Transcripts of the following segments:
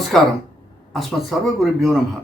நமஸ்காரம். அஸ்மத் சர்வகுருபியோ நம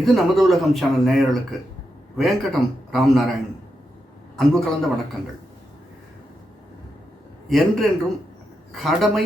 இது நமது உலகம் சேனல் நேயர்களுக்கு வேங்கடம் ராம்நாராயண் அன்பு கலந்த வணக்கங்கள். என்றென்றும் கடமை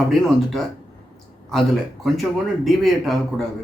அப்படின்னு வந்துட்டால் அதில் கொஞ்சம் கொஞ்சம் டிவியேட் ஆகக்கூடாது.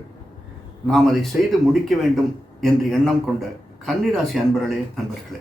நாம் அதை செய்து முடிக்க வேண்டும் என்று எண்ணம் கொண்ட கன்னிராசி அன்பர்களே நண்பர்களே.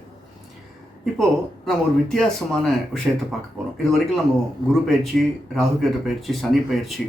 இப்போது நம்ம ஒரு வித்தியாசமான விஷயத்தை பார்க்க போகிறோம் இது வரைக்கும் நம்ம குரு பயிற்சி ராகுகேது பயிற்சி சனி பயிற்சி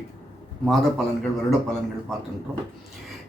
மாத பலன்கள் வருட பலன்கள் பார்த்துட்டோம்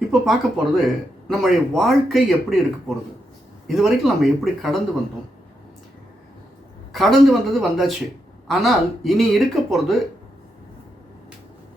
இப்போ பார்க்க போகிறது நம்முடைய வாழ்க்கை எப்படி இருக்க போகிறது இது வரைக்கும் நம்ம எப்படி கடந்து வந்தோம்? கடந்து வந்தது வந்தாச்சு. ஆனால் இனி இருக்க போகிறது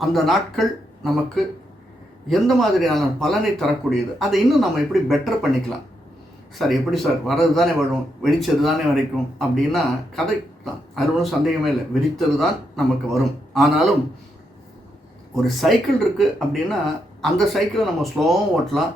அந்த நாட்கள் நமக்கு எந்த மாதிரியான பலனை தரக்கூடியது? அதை இன்னும் நம்ம எப்படி பெட்டர் பண்ணிக்கலாம்? சார் எப்படி சார்? வர்றது தானே வரும் வெடித்தது தானே வரைக்கும் அப்படின்னா கதை தான் அது ஒன்றும் சந்தேகமே இல்லை. வெடித்தது தான் நமக்கு வரும். ஆனாலும் ஒரு சைக்கிள் இருக்குது அப்படின்னா அந்த சைக்கிளை நம்ம ஸ்லோவாகவும் ஓட்டலாம்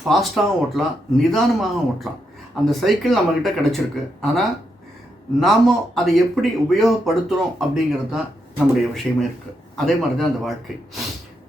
ஃபாஸ்ட்டாகவும் ஓட்டலாம் நிதானமாக ஓட்டலாம். அந்த சைக்கிள் நம்மக்கிட்ட கிடச்சிருக்கு. ஆனால் நாம் அதை எப்படி உபயோகப்படுத்துகிறோம் அப்படிங்கிறது தான் நம்முடைய விஷயமே இருக்குது அதே மாதிரி தான் அந்த வாழ்க்கை.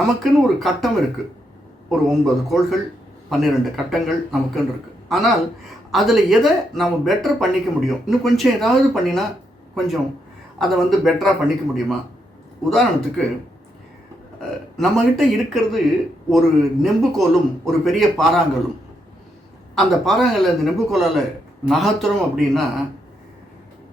நமக்குன்னு ஒரு கட்டம் இருக்குது ஒரு ஒன்பது கோள்கள் பன்னிரெண்டு கட்டங்கள் நமக்குன்னு இருக்குது ஆனால் அதில் எதை நம்ம பெட்டர் பண்ணிக்க முடியும்? இன்னும் கொஞ்சம் ஏதாவது பண்ணினா கொஞ்சம் அதை வந்து பெட்டராக பண்ணிக்க முடியுமா? உதாரணத்துக்கு நம்மக்கிட்ட நம்மகிட்ட இருக்கிறது ஒரு நெம்புகோலும் ஒரு பெரிய பாறாங்கல்லும் அந்த பாறாங்கல்ல அந்த நெம்புகோலால் நகர்த்துறோம் அப்படின்னா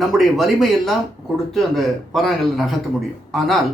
நம்முடைய வலிமையெல்லாம் கொடுத்து அந்த பாறாங்கல்லை நகர்த்த முடியும். ஆனால்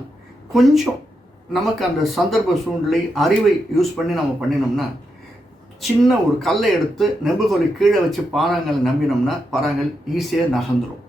கொஞ்சம் நமக்கு அந்த சந்தர்ப்ப சூழ்நிலை அறிவை யூஸ் பண்ணி நம்ம பண்ணினோம்னா சின்ன ஒரு கல்லை எடுத்து நெம்புகோலை கீழே வச்சு பாறாங்கல் நம்பினோம்னா பாறாங்கல் ஈஸியாக நகர்ந்துடும்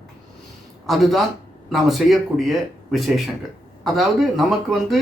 அதுதான் நாம் செய்யக்கூடிய விசேஷங்கள். அதாவது நமக்கு வந்து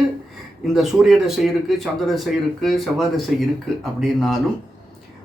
இந்த சூரிய திசை இருக்குது சந்திர திசை இருக்குது செவ்வாய் திசை இருக்குது அப்படின்னாலும்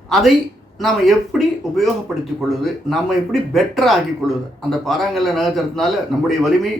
அதை நாம் எப்படி உபயோகப்படுத்தி கொள்வது நம்ம எப்படி பெட்டர் ஆக்கிக் கொள்வது? அந்த பாறாங்கல்ல நகர்த்துறதுனால நம்முடைய வலிமை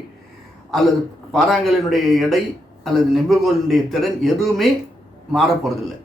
அல்லது பாறாங்கலினுடைய எடை அல்லது நெம்புகோலினுடைய திறன் எதுவுமே மாறப்போகிறதில்லை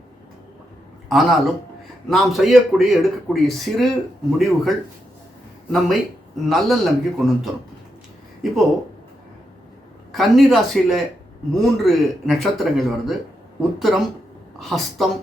ஆனாலும் நாம் செய்யக்கூடிய எடுக்கக்கூடிய சிறு முடிவுகள் நம்மை நல்ல நம்பிக்கை கொண்டு தரும். இப்போது கன்னிராசியில் மூன்று நட்சத்திரங்கள் வருது. உத்திரம் ஹஸ்தம்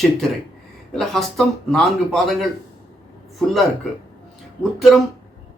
சித்திரை. இதில் ஹஸ்தம் நான்கு பாதங்கள் ஃபுல்லாக இருக்குது உத்திரம்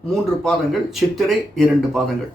மூன்று பாதங்கள் சித்திரை இரண்டு பாதங்கள்.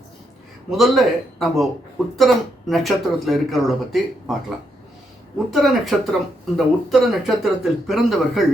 முதல்ல நம்ம உத்தரம் நட்சத்திரத்தில் இருக்கிறவளை பற்றி பார்க்கலாம். உத்தர நட்சத்திரம் இந்த உத்தர நட்சத்திரத்தில் பிறந்தவர்கள்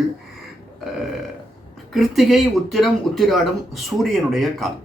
கிருத்திகை உத்திரம் உத்திராடம் சூரியனுடைய கால்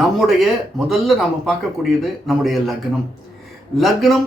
நம்முடைய முதல்ல நாம் பார்க்கக்கூடியது நம்முடைய லக்னம். லக்னம்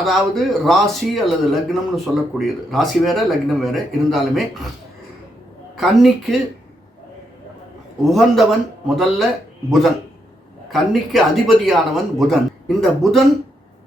அதாவது ராசி அல்லது லக்னம்னு சொல்லக்கூடியது. ராசி வேற லக்னம் வேற. இருந்தாலுமே கன்னிக்கு உகந்தவன் முதல்ல புதன். கன்னிக்கு அதிபதியானவன் புதன். இந்த புதன்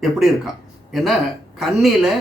எப்படி இருக்கான்? ஏன்னா கன்னியில்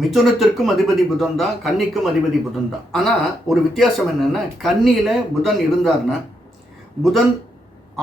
மிதுனத்திற்கும் அதிபதி புதன் தான் கன்னிக்கும் அதிபதி புதன் தான். ஆனால் ஒரு வித்தியாசம் என்னென்னா கன்னியில் புதன் இருந்தார்னா புதன்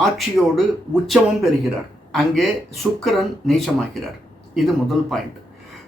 ஆட்சியோடு உச்சமும் பெறுகிறார். அங்கே சுக்கிரன் நீச்சமாகிறார் இது முதல் பாயிண்ட்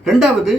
ரெண்டாவது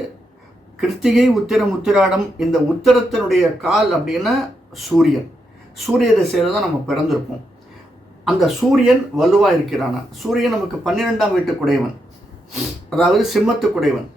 கிருத்திகை உத்திரம் உத்திராடம் இந்த உத்திரத்தினுடைய கால் அப்படின்னா சூரியன். சூரிய திசையில் தான் நம்ம பிறந்திருப்போம். அந்த சூரியன் வலுவாக இருக்கிறானா? சூரியன் நமக்கு பன்னிரெண்டாம் வீட்டுக்குடையவன். அதாவது சிம்மத்துக்குடையவன்.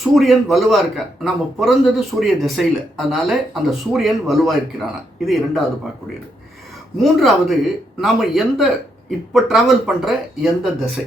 சூரியன் வலுவாக இருக்க? நம்ம பிறந்தது சூரிய திசையில். அதனால் அந்த சூரியன் வலுவாக இருக்கிறானா? இது இரண்டாவது பார்க்கக்கூடியது. மூன்றாவது நாம் எந்த இப்போ ட்ராவல் பண்ணுற எந்த திசை?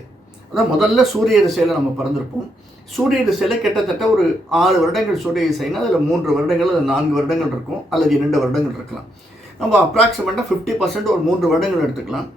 அதான் முதல்ல சூரிய திசையில் நம்ம பிறந்திருப்போம். சூரிய திசையில் கிட்டத்தட்ட ஒரு ஆறு வருடங்கள் சூரிய திசைனா அதில் மூன்று வருடங்கள் அல்லது நான்கு வருடங்கள் இருக்கும் அல்லது இரண்டு வருடங்கள் இருக்கலாம். நம்ம அப்ராக்சிமேட்டாக ஃபிஃப்டி பர்சன்ட் ஒரு மூன்று வருடங்கள் எடுத்துக்கலாம்.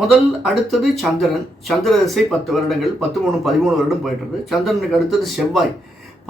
முதல் அடுத்தது சந்திரன். சந்திர திசை பத்து வருடங்கள் பத்து மூணு பதிமூணு வருடம் போயிட்டுருது சந்திரனுக்கு அடுத்தது செவ்வாய்.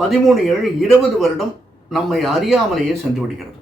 பதிமூணு ஏழு இருபது வருடம் நம்மை அறியாமலேயே சென்று விடுகிறது.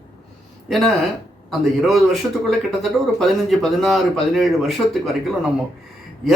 ஏன்னா அந்த இருபது வருஷத்துக்குள்ளே கிட்டத்தட்ட ஒரு பதினஞ்சு பதினாறு பதினேழு வருஷத்துக்கு வரைக்கும் நம்ம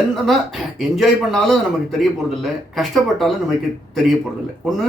என்னதான் என்ஜாய் பண்ணாலும் அது நமக்கு தெரிய போகிறதில்ல கஷ்டப்பட்டாலும் நமக்கு தெரிய போகிறதில்ல ஒன்று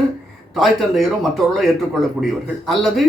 தாய் தந்தையரோ மற்றவர்களோ ஏற்றுக்கொள்ளக்கூடியவர்கள். அல்லது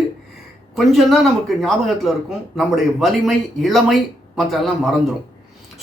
கொஞ்சம் தான் நமக்கு ஞாபகத்தில் இருக்கும். நம்முடைய வலிமை இளமை மற்றெல்லாம் மறந்துடும்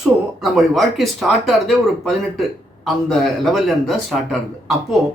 ஸோ நம்முடைய வாழ்க்கை ஸ்டார்ட் ஆகிறதே ஒரு பதினெட்டு அந்த லெவல்லேருந்து தான் ஸ்டார்ட் ஆகுது. அப்போது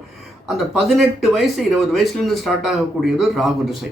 அந்த பதினெட்டு வயசு இருபது வயசுலேருந்து ஸ்டார்ட் ஆகக்கூடியது ராகு திசை.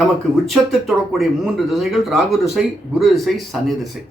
நமக்கு உச்சத்தை தொடக்கூடிய மூன்று திசைகள் ராகு திசை குரு திசை சனி திசை.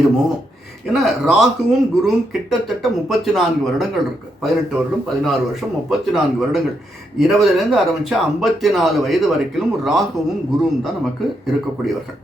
இது மூணும். ஏன்னா ராகுவும் குருவும் கிட்டத்தட்ட முப்பத்தி நான்கு வருடங்கள் இருக்கு. பதினெட்டு வருடம் பதினாறு வருஷம் முப்பத்தி நான்கு வருடங்கள். இருபதுலேருந்து ஆரம்பித்தா ஐம்பத்தி நாலு வயது வரைக்கும் ராகுவும் குருவும் தான் நமக்கு இருக்கக்கூடியவர்கள்.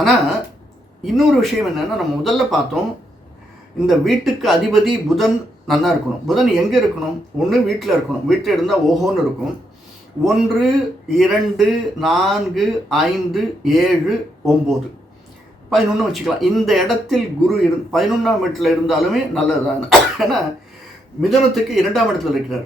ஆனால் இன்னொரு விஷயம் என்னென்னா நம்ம முதல்ல பார்த்தோம் இந்த வீட்டுக்கு அதிபதி புதன் நல்லா இருக்கணும். புதன் எங்கே இருக்கணும்? ஒன்று வீட்டில் இருக்கணும். வீட்டில் இருந்தால் ஓஹோன்னு இருக்கும். ஒன்று இரண்டு நான்கு ஐந்து ஏழு ஒம்பது. பதினொன்று வச்சுக்கலாம். இந்த இடத்தில் குரு இரு பதினொன்றாம் இடத்துல இருந்தாலுமே நல்லதுதான். ஏன்னா மிதனத்துக்கு இரண்டாம் இடத்துல இருக்கிறார்.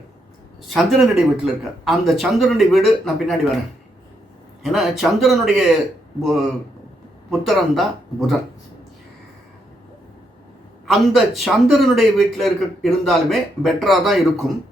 சந்திரனுடைய வீட்டில் இருக்கார். அந்த சந்திரனுடைய வீடு நான் பின்னாடி வரேன். ஏன்னா சந்திரனுடைய பு- புத்திரன் தான் புதன். அந்த சந்திரனுடைய வீட்டில் இருக்க இருந்தாலுமே பெட்டராக தான் இருக்கும்.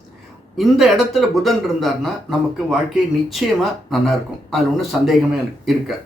இந்த இடத்துல புதன் இருந்தார்னா நமக்கு வாழ்க்கை நிச்சயமாக நல்லா இருக்கும். அதில் ஒன்றும் சந்தேகமே இரு- இருக்காது.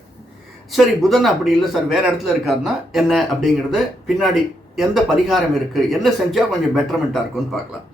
சரி புதன் அப்படி இல்லை சார் வேறு இடத்துல இருக்காருன்னா என்ன அப்படிங்கிறது பின்னாடி எந்த பரிகாரம் இருக்குது என்ன செஞ்சால் கொஞ்சம் பெட்டர்மெண்ட்டாக இருக்கும்னு பார்க்கலாம்.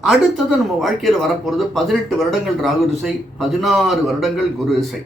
அடுத்தது நம்ம வாழ்க்கையில் வரப்போகிறது பதினெட்டு வருடங்கள் ராகு திசை பதினாறு வருடங்கள் குரு திசை.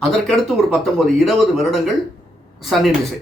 அதற்கடுத்து ஒரு பத்தொம்போது இருபது வருடங்கள் சனி திசை.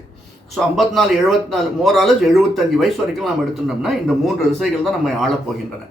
ஸோ ஐம்பத்தி நாலு எழுபத்தி நாலு மோராலஸ் எழுபத்தஞ்சு வயசு வரைக்கும் நம்ம எடுத்துட்டோம்னா இந்த மூன்று திசைகள் தான் நம்ம ஆளப்போகின்றன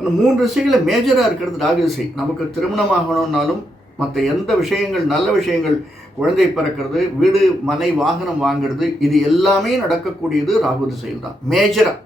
அந்த மூன்று திசைகளில் மேஜராக இருக்கிறது ராகு திசை நமக்கு திருமணமாகணும்னாலும் மற்ற எந்த விஷயங்கள் நல்ல விஷயங்கள் குழந்தை பிறக்கிறது வீடு மனை வாகனம் வாங்குறது இது எல்லாமே நடக்கக்கூடியது ராகு திசையில் தான் மேஜராக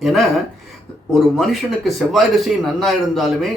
ஏன்னா ஒரு மனுஷனுக்கு செவ்வாய் திசை நன்னா இருந்தாலுமே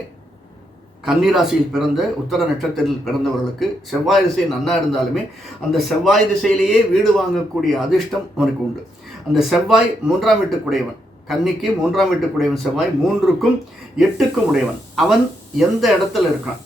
கன்னிராசியில் பிறந்த உத்தர நட்சத்திரத்தில் பிறந்தவர்களுக்கு செவ்வாய் திசை நன்னா இருந்தாலுமே அந்த செவ்வாய் திசையிலேயே வீடு வாங்கக்கூடிய அதிர்ஷ்டம் அவனுக்கு உண்டு. அந்த செவ்வாய் மூன்றாம் வீட்டுக்குடையவன். கன்னிக்கு மூன்றாம் வீட்டுக்குடையவன் செவ்வாய் மூன்றுக்கும் எட்டுக்கும் உடையவன். அவன் எந்த இடத்துல இருக்கான்?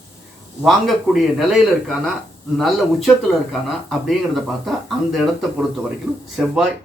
வாங்கக்கூடிய நிலையில் இருக்கானா? நல்ல உச்சத்தில் இருக்கானா? அப்படிங்கிறத பார்த்தா அந்த இடத்த பொறுத்த வரைக்கும் செவ்வாய்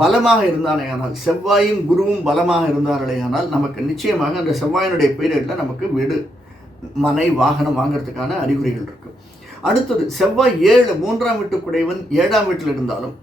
பலமாக இருந்தானேயானால் செவ்வாயும் குருவும் பலமாக இருந்தார்களேயானால் நமக்கு நிச்சயமாக அந்த செவ்வாயினுடைய பீரியடில் நமக்கு வீடு மனை வாகனம் வாங்குறதுக்கான அறிகுறிகள் இருக்குது அடுத்தது செவ்வாய் ஏழு மூன்றாம் வீட்டுக்குடையவன் ஏழாம் வீட்டில் இருந்தாலும்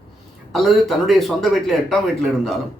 அல்லது தன்னுடைய சொந்த வீட்டில் எட்டாம் வீட்டில் இருந்தாலும்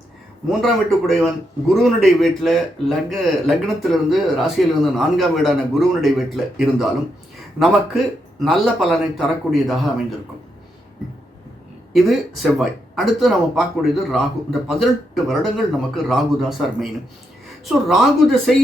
மூன்றாம் வீட்டுக்குடையவன் குருவனுடைய வீட்டில் லக்ன லக்னத்திலிருந்து ராசியிலிருந்து நான்காம் வீடான குருவனுடைய வீட்டில் இருந்தாலும் நமக்கு நல்ல பலனை தரக்கூடியதாக அமைந்திருக்கும். இது செவ்வாய். அடுத்து நம்ம பார்க்கக்கூடியது ராகு. இந்த பதினெட்டு வருடங்கள் நமக்கு ராகு தான் சார் மெயின் ஸோ ராகு திசை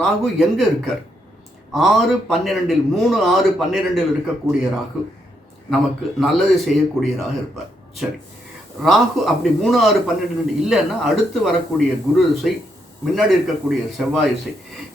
ராகு எங்கே இருக்கார்? ஆறு பன்னிரெண்டில் மூணு ஆறு பன்னிரெண்டில் இருக்கக்கூடிய ராகு நமக்கு நல்லது செய்யக்கூடியதாக இருப்பார். சரி. ராகு அப்படி மூணு ஆறு பன்னெண்டு இல்லைன்னா அடுத்து வரக்கூடிய குரு இசை முன்னாடி இருக்கக்கூடிய செவ்வாய் இசை.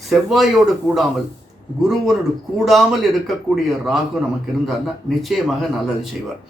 செவ்வாயோடு கூடாமல் குருவனோடு கூடாமல் இருக்கக்கூடிய ராகு நமக்கு இருந்தார்னா நிச்சயமாக நல்லது செய்வார்.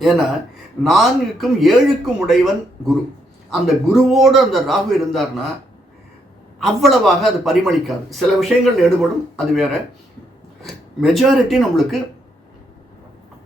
ஏன்னா நான்குக்கும் ஏழுக்கும் உடையவன் குரு. அந்த குருவோடு அந்த ராகு இருந்தார்னா அவ்வளவாக அது பரிமளிக்காது. சில விஷயங்கள் எடுபடும் அது வேற. மெஜாரிட்டி நம்மளுக்கு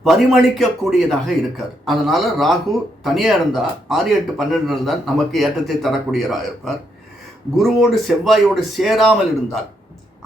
பரிமளிக்கக்கூடியதாக இருக்காது. அதனால் ராகு தனியாக இருந்தால் ஆறு எட்டு பன்னெண்டு இருந்தால் நமக்கு ஏற்றத்தை தரக்கூடியவராக இருப்பார். குருவோடு செவ்வாயோடு சேராமல் இருந்தால்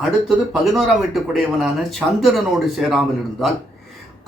அடுத்தது பதினோராம் வீட்டுக்குடையவனான சந்திரனோடு சேராமல் இருந்தால்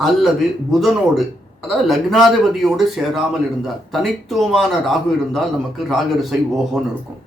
அல்லது புதனோடு அதாவது லக்னாதிபதியோடு சேராமல் இருந்தால் தனித்துவமான ராகு இருந்தால் நமக்கு ராகரிசை ஓகோன்னு இருக்கும்.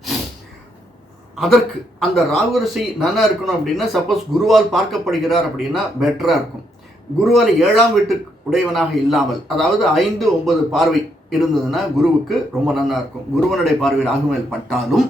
அதற்கு அந்த ராகுரசி நல்லா இருக்கணும் அப்படின்னா சப்போஸ் குருவால் பார்க்கப்படுகிறார் அப்படின்னா பெட்டராக இருக்கும். குருவால் ஏழாம் வீட்டு உடையவனாக இல்லாமல் அதாவது ஐந்து ஒன்பது பார்வை இருந்ததுன்னா குருவுக்கு ரொம்ப நன்னா இருக்கும். குருவனுடைய பார்வையில் ஆகுமேல் பட்டாலும்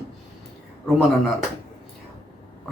ரொம்ப நன்னா இருக்கும்.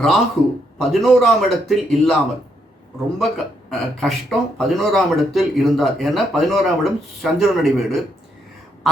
ராகு பதினோராம் இடத்தில் இல்லாமல் ரொம்ப க கஷ்டம் பதினோராம் இடத்தில் இருந்தார் ஏன்னா பதினோராம் இடம் சந்திரனுடைய வீடு.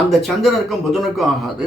அந்த சந்திரனுக்கும் புதனுக்கும் ஆகாது.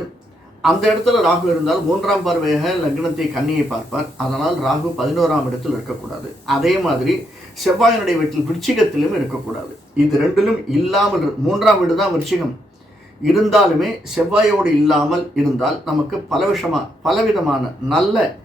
அந்த இடத்துல ராகு இருந்தால் மூன்றாம் பார்வையாக லக்னத்தை கன்னியை பார்ப்பார். அதனால் ராகு பதினோராம் இடத்தில் இருக்கக்கூடாது. அதே மாதிரி செவ்வாயினுடைய வீட்டில் விருச்சிகத்திலும் இருக்கக்கூடாது. இது ரெண்டிலும் இல்லாமல் இரு- மூன்றாம் வீடு தான் விருச்சிகம். இருந்தாலுமே செவ்வாயோடு இல்லாமல் இருந்தால் நமக்கு பல விஷமா பலவிதமான நல்ல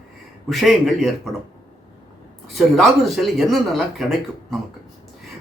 விஷயங்கள் ஏற்படும். சரி ராகு திசையில் என்னென்னலாம் கிடைக்கும் நமக்கு?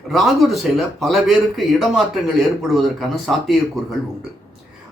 ராகு திசையில் பல பேருக்கு இடமாற்றங்கள் ஏற்படுவதற்கான சாத்தியக்கூறுகள் உண்டு.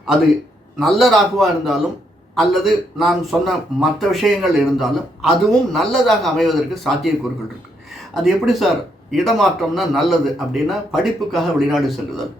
அது நல்ல ராகுவாக இருந்தாலும் அல்லது நான் சொன்ன மற்ற விஷயங்கள் இருந்தாலும் அதுவும் நல்லதாக அமைவதற்கு சாத்தியக்கூறுகள் இருக்குது அது எப்படி சார்? இடமாற்றம்னா நல்லது அப்படின்னா படிப்புக்காக வெளிநாடு செல்லுதல்.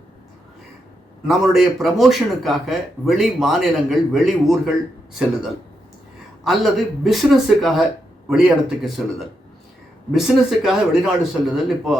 நம்மளுடைய ப்ரமோஷனுக்காக வெளி மாநிலங்கள் வெளி ஊர்கள் செல்லுதல். அல்லது பிஸ்னஸுக்காக வெளியிடத்துக்கு செல்லுதல். பிஸ்னஸுக்காக வெளிநாடு செல்லுதல் இப்போ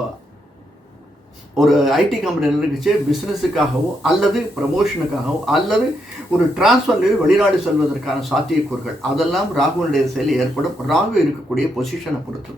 ஒரு ஐடி கம்பெனியில் இருந்துச்சு பிஸ்னஸுக்காகவோ அல்லது ப்ரமோஷனுக்காகவோ அல்லது ஒரு டிரான்ஸ்ஃபர்லேயோ வெளிநாடு செல்வதற்கான சாத்தியக்கூறுகள். அதெல்லாம் ராகுவனுடைய செயலில் ஏற்படும். ராகு இருக்கக்கூடிய பொசிஷனை பொறுத்து.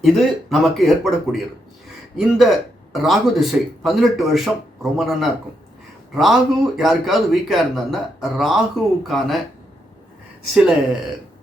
இது நமக்கு ஏற்படக்கூடியது. இந்த ராகு திசை பதினெட்டு வருஷம் ரொம்ப நல்லா இருக்கும். ராகு யாருக்காவது வீக்காக இருந்தான்னா ராகுவுக்கான சில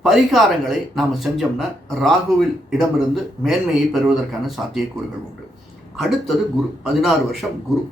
பரிகாரங்களை நாம் செஞ்சோம்னா ராகுவில் இடமிருந்து மேன்மையை பெறுவதற்கான சாத்தியக்கூறுகள் உண்டு. அடுத்தது குரு. பதினாறு வருஷம் குரு.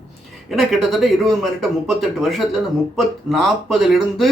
ஏன்னா கிட்டத்தட்ட இருபது மினிட்டு முப்பத்தெட்டு வருஷத்துலேருந்து முப்பத் நாற்பதுலேருந்து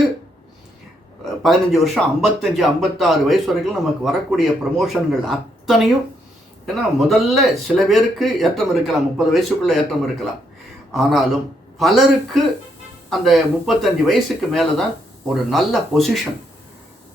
பதினஞ்சு வருஷம் ஐம்பத்தஞ்சு ஐம்பத்தாறு வயசு வரைக்கும் நமக்கு வரக்கூடிய ப்ரமோஷன்கள் அத்தனையும் ஏன்னா முதல்ல சில பேருக்கு ஏற்றம் இருக்கலாம் முப்பது வயசுக்குள்ளே ஏற்றம் இருக்கலாம். ஆனாலும் பலருக்கு அந்த முப்பத்தஞ்சு வயசுக்கு மேலே தான் ஒரு நல்ல பொசிஷன்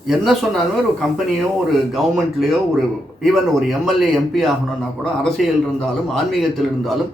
என்ன சொன்னாலுமே ஒரு கம்பெனியோ ஒரு கவர்மெண்ட்லேயோ ஒரு ஈவன் ஒரு எம்எல்ஏ எம்பி ஆகணும்னா கூட அரசியல் இருந்தாலும் ஆன்மீகத்தில் இருந்தாலும்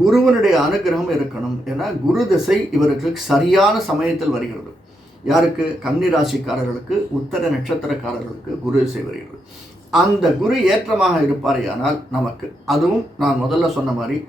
குருவனுடைய அனுகிரகம் இருக்கணும். ஏன்னா குரு திசை இவர்களுக்கு சரியான சமயத்தில் வருகிறது. யாருக்கு? கன்னி ராசிக்காரர்களுக்கு உத்தர நட்சத்திரக்காரர்களுக்கு குரு திசை வருகிறது. அந்த குரு ஏற்றமாக இருப்பாரேயானால் நமக்கு. அதுவும் நான் முதல்ல சொன்ன மாதிரி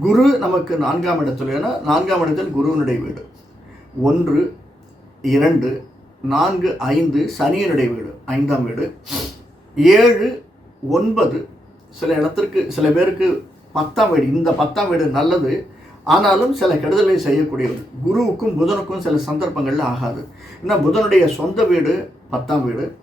குரு நமக்கு நான்காம் இடத்துல ஏன்னா நான்காம் இடத்தில் குருவினுடைய வீடு. ஒன்று இரண்டு நான்கு ஐந்து சனியனுடைய வீடு ஐந்தாம் வீடு. ஏழு ஒன்பது சில இடத்திற்கு சில பேருக்கு பத்தாம் வீடு. இந்த பத்தாம் வீடு நல்லது. ஆனாலும் சில கெடுதலை செய்யக்கூடியது. குருவுக்கும் புதனுக்கும் சில சந்தர்ப்பங்களில் ஆகாது. ஏன்னா புதனுடைய சொந்த வீடு பத்தாம் வீடு.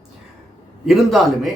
இருந்தாலுமே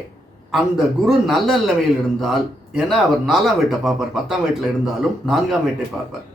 அந்த குரு நல்ல நிலைமையில் இருந்தால் ஏன்னா அவர் நாலாம் வீட்டை பார்ப்பார். பத்தாம் வீட்டில் இருந்தாலும் நான்காம் வீட்டை பார்ப்பார்.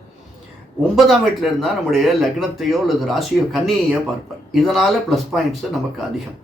ஒன்பதாம் வீட்டில் இருந்தால் நம்முடைய லக்னத்தையோ அல்லது ராசியோ கன்னியையோ பார்ப்பார். இதனால் ப்ளஸ் பாயிண்ட்ஸு நமக்கு அதிகம்.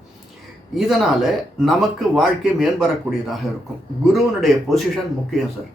இதனால் நமக்கு வாழ்க்கை மேம்படக்கூடியதாக இருக்கும். குருவனுடைய பொசிஷன் முக்கியம் சார்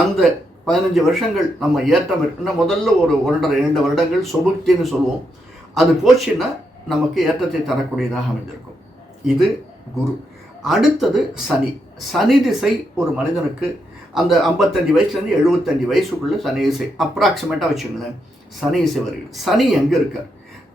அந்த பதினஞ்சு வருஷங்கள் நம்ம ஏற்றம் இருக்குன்னா முதல்ல ஒரு ஒன்றரை இரண்டு வருடங்கள் சொபுக்தின்னு சொல்லுவோம். அது போச்சுன்னா நமக்கு ஏற்றத்தை தரக்கூடியதாக அமைந்திருக்கும். இது குரு. அடுத்தது சனி. சனி திசை ஒரு மனிதனுக்கு அந்த ஐம்பத்தஞ்சு வயசுலேருந்து எழுபத்தஞ்சு வயசுக்குள்ளே சனி இசை. அப்ராக்சிமேட்டாக வச்சுங்களேன் சனி இசை வருகிறது. சனி எங்கே இருக்கார்?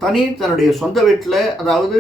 தனி தன்னுடைய சொந்த வீட்டில் அதாவது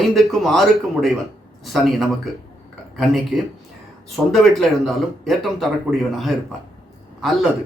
ஐந்துக்கும் ஆறுக்கும் உடையவன் சனி நமக்கு. கன்னிக்கு சொந்த வீட்டில் இருந்தாலும் ஏற்றம் தரக்கூடியவனாக இருப்பான் அல்லது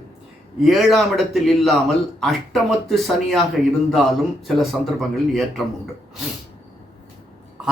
ஏழாம் இடத்தில் இல்லாமல் அஷ்டமத்து சனியாக இருந்தாலும் சில சந்தர்ப்பங்களில் ஏற்றம் உண்டு.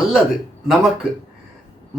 அல்லது நமக்கு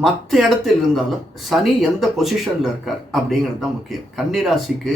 மற்ற இடத்தில் இருந்தாலும் சனி எந்த பொசிஷனில் இருக்கார் அப்படிங்கிறது தான் முக்கியம். கன்னிராசிக்கு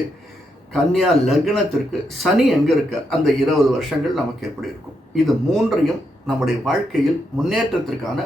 கன்னியா லக்னத்திற்கு சனி எங்கே இருக்க அந்த இருபது வருஷங்கள் நமக்கு எப்படி இருக்கும்? இது மூன்றையும் நம்முடைய வாழ்க்கையில் முன்னேற்றத்திற்கான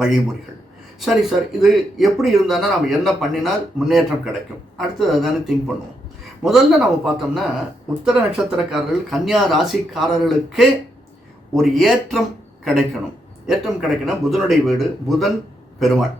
வழிமுறைகள். சரி சார் இது எப்படி இருந்தாலும் நம்ம என்ன பண்ணினால் முன்னேற்றம் கிடைக்கும். அடுத்தது அதானே திங்க் பண்ணுவோம். முதல்ல நம்ம பார்த்தோம்னா உத்தர நட்சத்திரக்காரர்கள் கன்னியா ராசிக்காரர்களுக்கே ஒரு ஏற்றம் கிடைக்கணும். ஏற்றம் கிடைக்கணும் புதனுடைய வீடு புதன் பெருமாள்.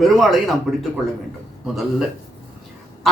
பெருமாளை நாம் பிடித்து கொள்ள வேண்டும் முதல்ல.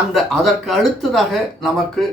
அந்த அதற்கு அடுத்ததாக நமக்கு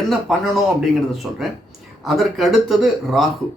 என்ன பண்ணணும் அப்படிங்கிறத சொல்கிறேன் அதற்கு அடுத்தது ராகு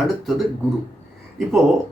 அடுத்தது குரு. இப்போது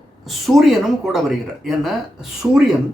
சூரியனும் கூட வருகிறார். ஏன்னா சூரியன்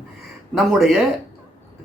நம்முடைய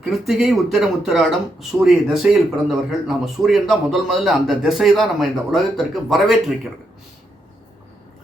கிருத்திகை உத்திரம் உத்திராடம் சூரிய திசையில் பிறந்தவர்கள் நம்ம சூரியன் தான் முதல் முதல்ல அந்த திசை தான் நம்ம இந்த உலகத்திற்கு வரவேற்றிருக்கிறது.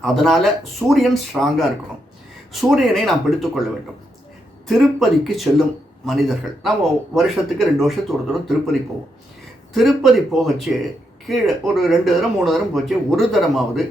அதனால் சூரியன் ஸ்ட்ராங்காக இருக்கணும். சூரியனை நாம் பிடித்துக்கொள்ள வேண்டும். திருப்பதிக்கு செல்லும் மனிதர்கள். நாம் வருஷத்துக்கு ரெண்டு வருஷத்துக்கு ஒரு தூரம் திருப்பதி போவோம். திருப்பதி போகச்சு கீழே ஒரு ரெண்டு தரம் மூணு தரம் போச்சு ஒரு தரமாவது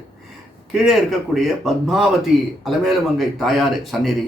கீழே இருக்கக்கூடிய பத்மாவதி அலமேலுமங்கை தாயார் சந்நிதி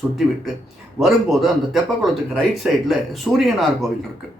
சுற்றி விட்டு வரும்போது அந்த தெப்பக்குளத்துக்கு ரைட் சைடில் சூரியனார் கோவில் இருக்குது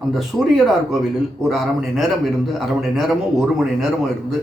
அந்த சூரியனார் கோவிலில் ஒரு அரை மணி நேரம் இருந்து அரை மணி நேரமோ ஒரு மணி நேரமோ இருந்து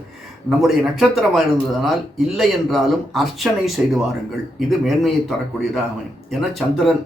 நம்முடைய நட்சத்திரமாக இருந்ததனால் இல்லை என்றாலும் அர்ச்சனை செய்து வாருங்கள். இது மேன்மையை தரக்கூடியதாக அமையும். ஏன்னா சந்திரன்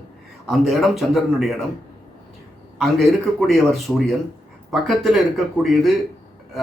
அந்த இடம் சந்திரனுடைய இடம். அங்கே இருக்கக்கூடியவர் சூரியன். பக்கத்தில் இருக்கக்கூடியது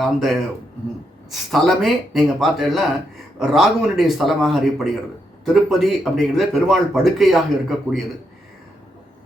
அந்த ஸ்தலமே நீங்கள் பார்த்தீங்கன்னா ராகுவனுடைய ஸ்தலமாக அறியப்படுகிறது. திருப்பதி அப்படிங்கிறது பெருமாள் படுக்கையாக இருக்கக்கூடியது.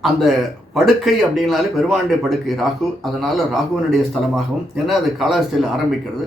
அந்த படுக்கை அப்படின்னாலே பெருமாளுடைய படுக்கை ராகு. அதனால் ராகுவனுடைய ஸ்தலமாகவும் ஏன்னா அது காலாவஸ்தையில் ஆரம்பிக்கிறது.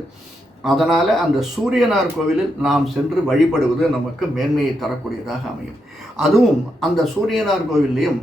அதனால் அந்த சூரியனார் கோவிலில் நாம் சென்று வழிபடுவது நமக்கு மேன்மையை தரக்கூடியதாக அமையும். அதுவும் அந்த சூரியனார் கோவில்லையும்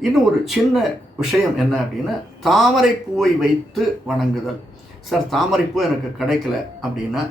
இன்னும் ஒரு சின்ன விஷயம் என்ன அப்படின்னா தாமரை பூவை வைத்து வணங்குதல். சார் தாமரைப்பூ எனக்கு கிடைக்கல அப்படின்னா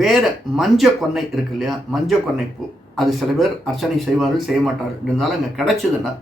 வேறு மஞ்ச கொன்னை இருக்கு இல்லையா? மஞ்ச கொன்னை பூ. அது சில பேர் அர்ச்சனை செய்வார்கள் செய்ய மாட்டார்கள் இருந்தாலும் அங்கே கிடைச்சதுன்னா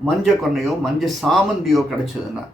மஞ்சள் கொன்னையோ மஞ்சள் சாமந்தியோ கிடைச்சதுன்னா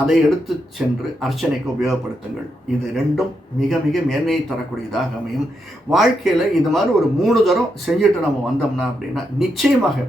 அதை எடுத்து சென்று அர்ச்சனைக்கு உபயோகப்படுத்துங்கள். இது ரெண்டும் மிக மிக மேன்மையை தரக்கூடியதாக அமையும். வாழ்க்கையில் இது மாதிரி ஒரு மூணு தரம் செஞ்சுட்டு நம்ம வந்தோம்னா அப்படின்னா நிச்சயமாக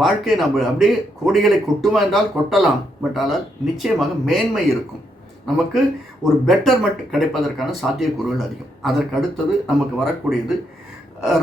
வாழ்க்கை நம்ம அப்படியே கோடிகளை கொட்டுமா என்றால் கொட்டலாம். பட் ஆனால் நிச்சயமாக மேன்மை இருக்கும். நமக்கு ஒரு பெட்டர்மெண்ட் கிடைப்பதற்கான சாத்தியக்கூறுகள் அதிகம். அதற்கு அடுத்தது நமக்கு வரக்கூடியது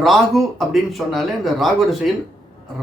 ராகு அப்படின்னு சொன்னாலே இந்த ராகு வரிசையில்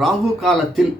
ராகு காலத்தில்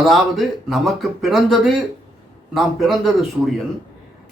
அதாவது நமக்கு பிறந்தது நாம் பிறந்தது சூரியன்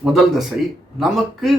முதல் திசை. நமக்கு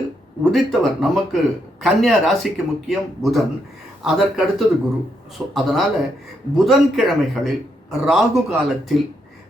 உதித்தவர் நமக்கு கன்னியா ராசிக்கு முக்கியம் புதன் அதற்கடுத்தது குரு. ஸோ அதனால் புதன்கிழமைகளில் ராகு காலத்தில்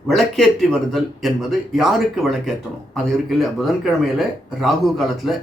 விளக்கேற்றி வருதல் என்பது யாருக்கு விளக்கேற்றணும்? அது இருக்கு இல்லையா? புதன்கிழமையில் ராகு காலத்தில்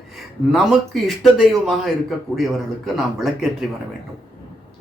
நமக்கு இஷ்ட தெய்வமாக இருக்கக்கூடியவர்களுக்கு நாம் விளக்கேற்றி வர வேண்டும்.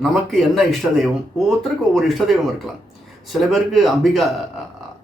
நமக்கு என்ன இஷ்ட தெய்வம்? ஒவ்வொருத்தருக்கும் ஒவ்வொரு இஷ்ட தெய்வம் இருக்கலாம். சில பேருக்கு அம்பிகா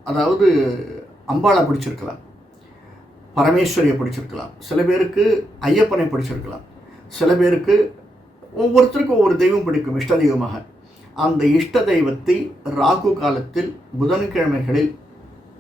அதாவது அம்பாளை பிடிச்சிருக்கலாம். பரமேஸ்வரியை பிடிச்சிருக்கலாம். சில பேருக்கு ஐயப்பனை பிடிச்சிருக்கலாம். சில பேருக்கு ஒவ்வொருத்தருக்கும் ஒவ்வொரு தெய்வம் பிடிக்கும் இஷ்ட தெய்வமாக. அந்த இஷ்ட தெய்வத்தை ராகு காலத்தில் புதன்கிழமைகளில்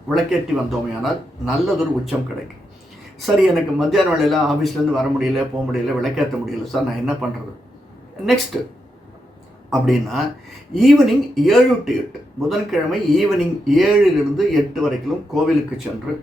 விளக்கேற்றி வந்தோமையானால் நல்லதொரு உச்சம் கிடைக்கும். சரி எனக்கு மத்தியான வேலையில் ஆஃபீஸ்லேருந்து வர முடியல போக முடியல விளக்கேற்ற முடியல சார் நான் என்ன பண்ணுறது நெக்ஸ்ட்டு அப்படின்னா ஈவினிங் ஏழு டு எட்டு. புதன்கிழமை ஈவினிங் ஏழிலிருந்து எட்டு வரைக்கும் கோவிலுக்கு சென்று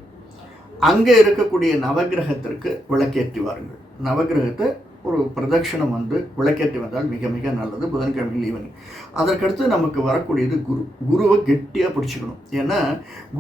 அங்கே இருக்கக்கூடிய நவக்கிரகத்திற்கு விளக்கேற்றி வாருங்கள். நவக்கிரகத்தை ஒரு பிரதட்சணம் வந்து விளக்கேற்றி வந்தால் மிக மிக நல்லது புதன்கிழமை ஈவினிங் அதற்கடுத்து நமக்கு வரக்கூடியது குரு. குருவை கெட்டியாக பிடிச்சிக்கணும். ஏன்னா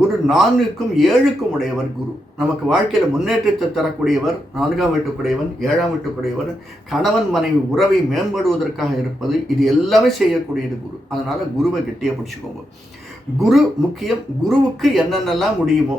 குரு நான்குக்கும் ஏழுக்கும் உடையவர் குரு. நமக்கு வாழ்க்கையில் முன்னேற்றத்தை தரக்கூடியவர் நான்காம் வீட்டுக்குடையவன் ஏழாம் வீட்டுக்குடையவர் கணவன் மனைவி உறவை மேம்படுவதற்காக இருப்பது இது எல்லாமே செய்யக்கூடியது குரு. அதனால் குருவை கெட்டியாக பிடிச்சிக்கோங்க. குரு முக்கியம் குருவுக்கு என்னென்னலாம் முடியுமோ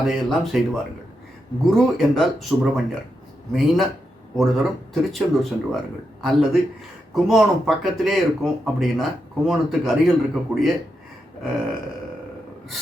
அதையெல்லாம் செய்துவார்கள் குரு என்றால் சுப்பிரமணியர். மெயினாக ஒரு தரம் திருச்செந்தூர் சென்றுவார்கள். அல்லது கும்போணம் பக்கத்திலே இருக்கும் அப்படின்னா கும்போணத்துக்கு அருகில் இருக்கக்கூடிய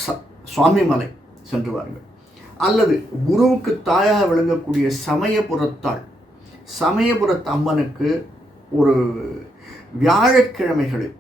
ச- சுவாமிமலை சென்றுவார்கள். அல்லது குருவுக்கு தாயாக விளங்கக்கூடிய சமயபுரத்தாள். சமயபுரத்து அம்மனுக்கு ஒரு வியாழக்கிழமைகளில்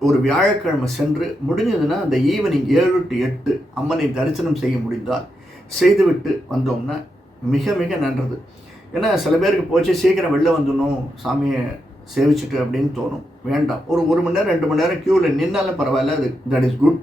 ஒரு வியாழக்கிழமை சென்று முடிஞ்சதுன்னா அந்த ஈவினிங் ஏழு டு எட்டு அம்மனை தரிசனம் செய்ய முடிந்தால் செய்துவிட்டு வந்தோம்னா மிக மிக நன்றது. ஏன்னா சில பேருக்கு போச்சு சீக்கிரம் வெளில வந்துடணும் சாமியை சேவிச்சுட்டு அப்படின்னு தோணும். வேண்டாம். ஒரு ஒரு மணி நேரம் ரெண்டு மணி நேரம் க்யூவில் நின்னாலும் பரவாயில்ல அது தட் இஸ் குட்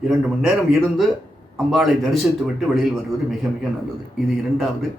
இரண்டு மணி நேரம் இருந்து அம்பாளை தரிசித்து விட்டு வெளியில் வருவது மிக மிக நல்லது. இது இரண்டாவது.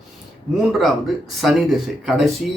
மூன்றாவது சனி திசை. கடைசி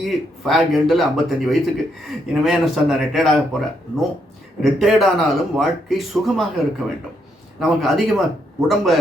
ஃபேக் எண்டில் ஐம்பத்தஞ்சு வயசுக்கு. இனிமேல் என்ன சார் நான் ரிட்டையர்ட் ஆக போகிறேன் நோ ரிட்டையர்ட் ஆனாலும் வாழ்க்கை சுகமாக இருக்க வேண்டும். நமக்கு அதிகமாக உடம்பை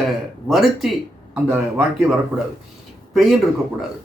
வருத்தி அந்த வாழ்க்கை வரக்கூடாது. பெயின் இருக்கக்கூடாது.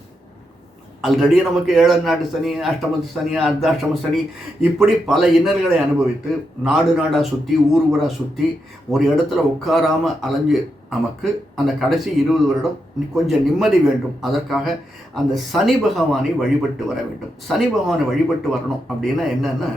ஆல்ரெடி நமக்கு ஏழாம் நாட்டு சனி அஷ்டம சனி அர்த்தாஷ்டம சனி இப்படி பல இன்னல்களை அனுபவித்து நாடு நாடாக சுற்றி ஊர் ஊராக சுற்றி ஒரு இடத்துல உட்காராமல் அலைஞ்சு நமக்கு அந்த கடைசி இருபது வருடம் கொஞ்சம் நிம்மதி வேண்டும். அதற்காக அந்த சனி பகவானை வழிபட்டு வர வேண்டும். சனி பகவானை வழிபட்டு வரணும் அப்படின்னா என்னென்னா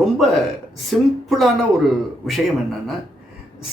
ரொம்ப சிம்பிளான ஒரு விஷயம் என்னென்னா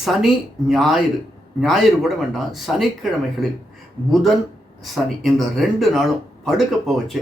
சனி ஞாயிறு. ஞாயிறு கூட வேண்டாம் சனிக்கிழமைகளில் புதன் சனி இந்த ரெண்டு நாளும் படுக்க போச்சு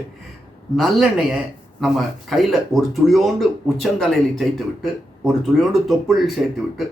நல்லெண்ணெயை நம்ம கையில் ஒரு துளியோண்டு உச்சந்தலையில் தேய்த்து விட்டு ஒரு துளியோண்டு தொப்புளில் சேர்த்து விட்டு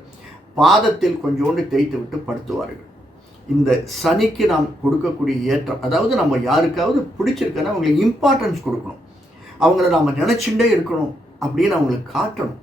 பாதத்தில் கொஞ்சோண்டு தேய்த்து விட்டு படுத்துவார்கள். இந்த சனிக்கு நாம் கொடுக்கக்கூடிய ஏற்றம் அதாவது நம்ம யாருக்காவது பிடிச்சிருக்கன்னா அவங்களுக்கு இம்பார்ட்டன்ஸ் கொடுக்கணும். அவங்கள நாம் நினச்சிண்டே இருக்கணும் அப்படின்னு அவங்களுக்கு காட்டணும்.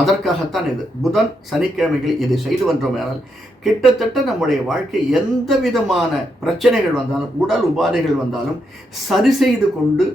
அதற்காகத்தான் இது. புதன் சனிக்கிழமைகள் இதை செய்து வந்தோமேனால் கிட்டத்தட்ட நம்முடைய வாழ்க்கை எந்த விதமான பிரச்சனைகள் வந்தாலும் உடல் உபாதைகள் வந்தாலும் சரி செய்து கொண்டு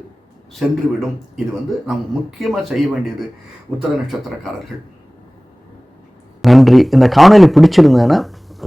சென்றுவிடும். இது வந்து நாம் முக்கியமாக செய்ய வேண்டியது உத்தர நட்சத்திரக்காரர்கள். நன்றி. இந்த காணொலி பிடிச்சிருந்தேன்னா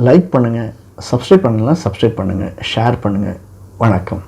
லைக் பண்ணுங்கள் சப்ஸ்கிரைப் பண்ணலாம் சப்ஸ்கிரைப் பண்ணுங்கள் ஷேர் பண்ணுங்கள் வணக்கம்.